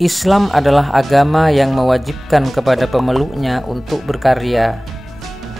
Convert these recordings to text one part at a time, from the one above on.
Islam adalah agama yang mewajibkan kepada pemeluknya untuk berkarya.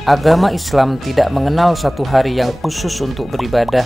Agama Islam tidak mengenal satu hari yang khusus untuk beribadah,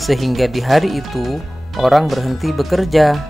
sehingga di hari itu orang berhenti bekerja.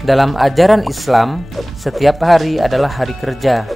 Dalam ajaran Islam, setiap hari adalah hari kerja.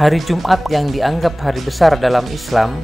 Hari Jumat yang dianggap hari besar dalam Islam,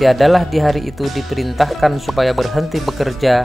tiadalah di hari itu diperintahkan supaya berhenti bekerja,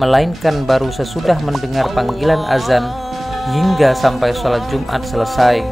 melainkan baru sesudah mendengar panggilan azan hingga sampai sholat Jumat selesai.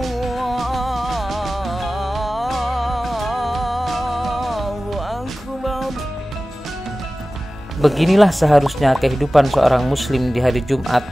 Beginilah seharusnya kehidupan seorang muslim di hari Jumat,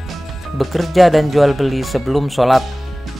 bekerja dan jual beli sebelum sholat,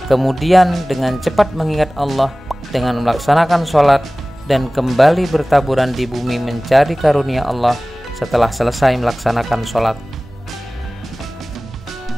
kemudian dengan cepat mengingat Allah dengan melaksanakan sholat dan kembali bertaburan di bumi mencari karunia Allah setelah selesai melaksanakan sholat.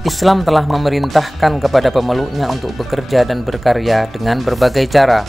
Islam telah memerintahkan kepada pemeluknya untuk bekerja dan berkarya dengan berbagai cara.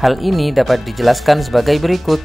Hal ini dapat dijelaskan sebagai berikut.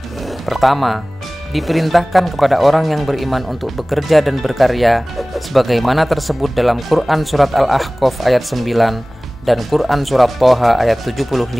Pertama, diperintahkan kepada orang yang beriman untuk bekerja dan berkarya sebagaimana tersebut dalam Quran surat Al-Ahqaf ayat 9 dan Quran surat Toha ayat 75.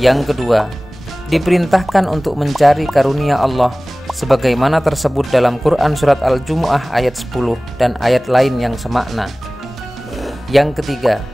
Yang kedua, diperintahkan untuk mencari karunia Allah sebagaimana tersebut dalam Quran surat Al-Jumu'ah ayat 10 dan ayat lain yang semakna. Yang ketiga,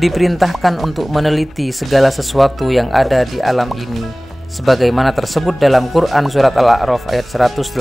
diperintahkan untuk meneliti segala sesuatu yang ada di alam ini sebagaimana tersebut dalam Quran surat Al-A'raf ayat 185.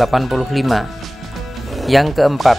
Yang keempat,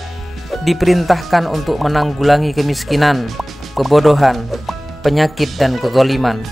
diperintahkan untuk menanggulangi kemiskinan, kebodohan, penyakit dan kezaliman.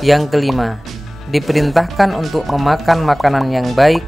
Yang kelima, diperintahkan untuk memakan makanan yang baik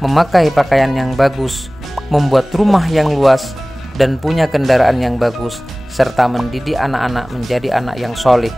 memakai pakaian yang bagus, membuat rumah yang luas, dan punya kendaraan yang bagus, serta mendidik anak-anak menjadi anak yang soleh.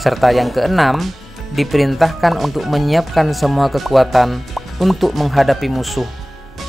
Serta yang keenam, diperintahkan untuk menyiapkan semua kekuatan untuk menghadapi musuh,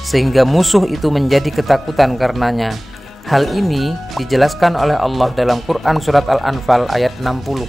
sehingga musuh itu menjadi ketakutan karenanya. Hal ini dijelaskan oleh Allah dalam Quran Surat Al-Anfal ayat 60.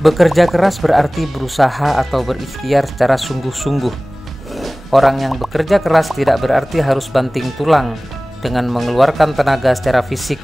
Bekerja keras berarti berusaha atau berikhtiar secara sungguh-sungguh Orang yang bekerja keras tidak berarti harus banting tulang dengan mengeluarkan tenaga secara fisik,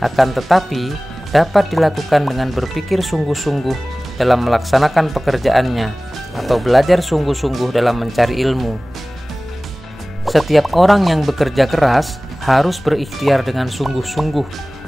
akan tetapi dapat dilakukan dengan berpikir sungguh-sungguh dalam melaksanakan pekerjaannya atau belajar sungguh-sungguh dalam mencari ilmu. Setiap orang yang bekerja keras harus berikhtiar dengan sungguh-sungguh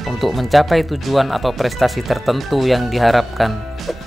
untuk mencapai tujuan atau prestasi tertentu yang diharapkan.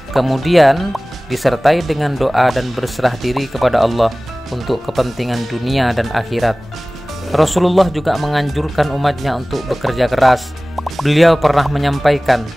Kemudian disertai dengan doa dan berserah diri kepada Allah untuk kepentingan dunia dan akhirat. Rasulullah juga menganjurkan umatnya untuk bekerja keras. Beliau pernah menyampaikan,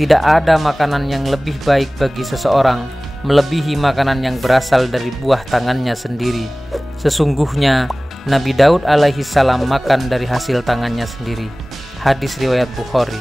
tidak ada makanan yang lebih baik bagi seseorang melebihi makanan yang berasal dari buah tangannya sendiri. Sesungguhnya Nabi Daud alaihi salam makan dari hasil tangannya sendiri. Hadis riwayat Bukhari.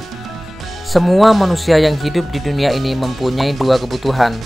Semua manusia yang hidup di dunia ini mempunyai dua kebutuhan.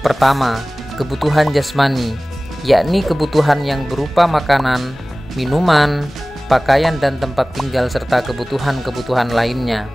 Pertama, kebutuhan jasmani, yakni kebutuhan yang berupa makanan, minuman, pakaian dan tempat tinggal serta kebutuhan-kebutuhan lainnya.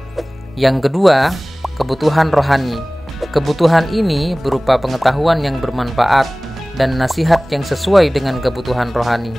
Yang kedua, kebutuhan rohani. Kebutuhan ini berupa pengetahuan yang bermanfaat dan nasihat yang sesuai dengan kebutuhan rohani.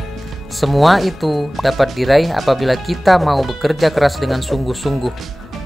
Semua itu dapat diraih apabila kita mau bekerja keras dengan sungguh-sungguh,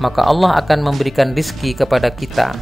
maka Allah akan memberikan rizki kepada kita.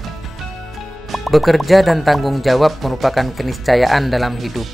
Bekerja dan tanggung jawab merupakan keniscayaan dalam hidup.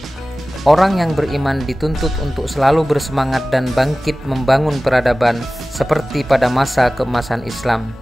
Orang yang beriman dituntut untuk selalu bersemangat dan bangkit membangun peradaban seperti pada masa keemasan Islam.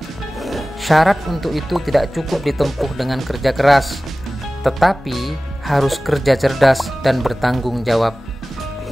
Syarat untuk itu tidak cukup ditempuh dengan kerja keras, tetapi harus kerja cerdas dan bertanggung jawab.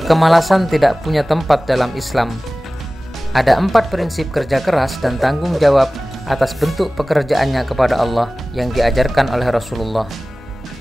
Kemalasan tidak punya tempat dalam Islam. Ada empat prinsip kerja keras dan tanggung jawab atas bentuk pekerjaannya kepada Allah yang diajarkan oleh Rasulullah.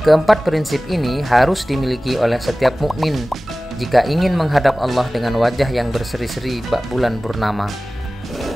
Keempat prinsip ini harus dimiliki oleh setiap mukmin jika ingin menghadap Allah dengan wajah yang berseri-seri bak bulan purnama.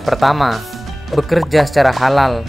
Pertama, bekerja secara halal.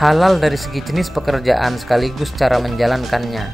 Halal dari segi jenis pekerjaan sekaligus cara menjalankannya.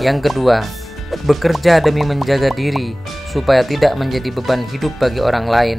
Yang kedua, bekerja demi menjaga diri supaya tidak menjadi beban hidup bagi orang lain.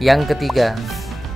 Yang ketiga,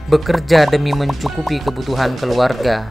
bekerja demi mencukupi kebutuhan keluarga.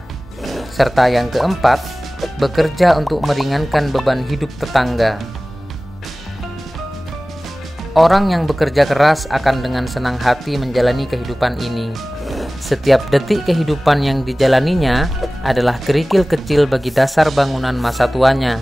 Serta yang keempat, bekerja untuk meringankan beban hidup tetangga. Orang yang bekerja keras akan dengan senang hati menjalani kehidupan ini. Setiap detik kehidupan yang dijalaninya adalah kerikil kecil bagi dasar bangunan masa tuanya.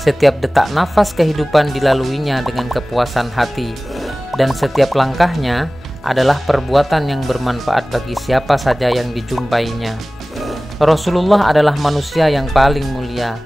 Setiap detak nafas kehidupan dilaluinya dengan kepuasan hati, dan setiap langkahnya adalah perbuatan yang bermanfaat bagi siapa saja yang dijumpainya. Rasulullah adalah manusia yang paling mulia,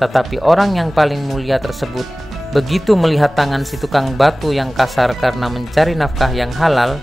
tetapi orang yang paling mulia tersebut begitu melihat tangan si tukang batu yang kasar karena mencari nafkah yang halal,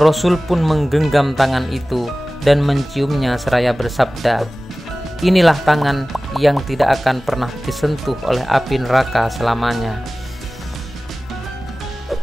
Rasul pun menggenggam tangan itu dan menciumnya seraya bersabda, Inilah tangan yang tidak akan pernah disentuh oleh api neraka selamanya.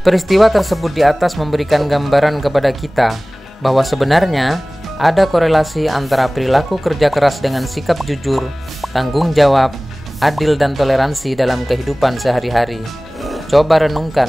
Peristiwa tersebut di atas memberikan gambaran kepada kita bahwa sebenarnya ada korelasi antara perilaku kerja keras dengan sikap jujur, tanggung jawab, adil dan toleransi dalam kehidupan sehari-hari. Coba renungkan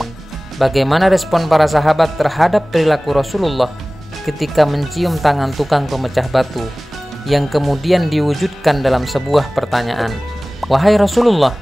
Bagaimana respon para sahabat terhadap perilaku Rasulullah ketika mencium tangan tukang pemecah batu yang kemudian diwujudkan dalam sebuah pertanyaan. Wahai Rasulullah,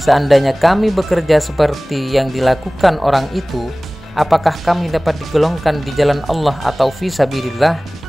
seandainya kami bekerja seperti yang dilakukan orang itu, apakah kami dapat digolongkan di jalan Allah atau fi sabilillah?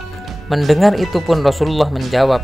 Mendengar itu pun Rasulullah menjawab,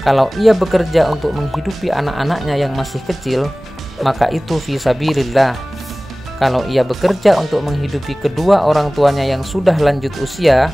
kalau ia bekerja untuk menghidupi anak-anaknya yang masih kecil, maka itu fi sabilillah kalau ia bekerja untuk menghidupi kedua orang tuanya yang sudah lanjut usia,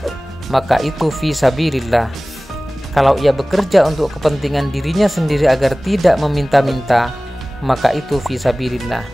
maka itu fi sabirillah. Kalau ia bekerja untuk kepentingan dirinya sendiri agar tidak meminta-minta, maka itu fi sabirillah.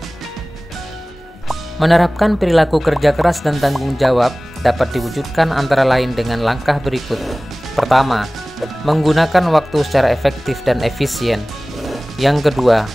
Menerapkan perilaku kerja keras dan tanggung jawab dapat diwujudkan antara lain dengan langkah berikut. Pertama, menggunakan waktu secara efektif dan efisien. Yang kedua,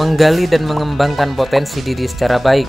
menggali dan mengembangkan potensi diri secara baik.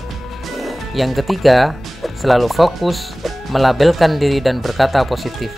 Yang ketiga, selalu fokus, melabelkan diri dan berkata positif.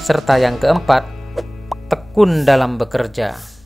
Serta yang keempat, tekun dalam bekerja.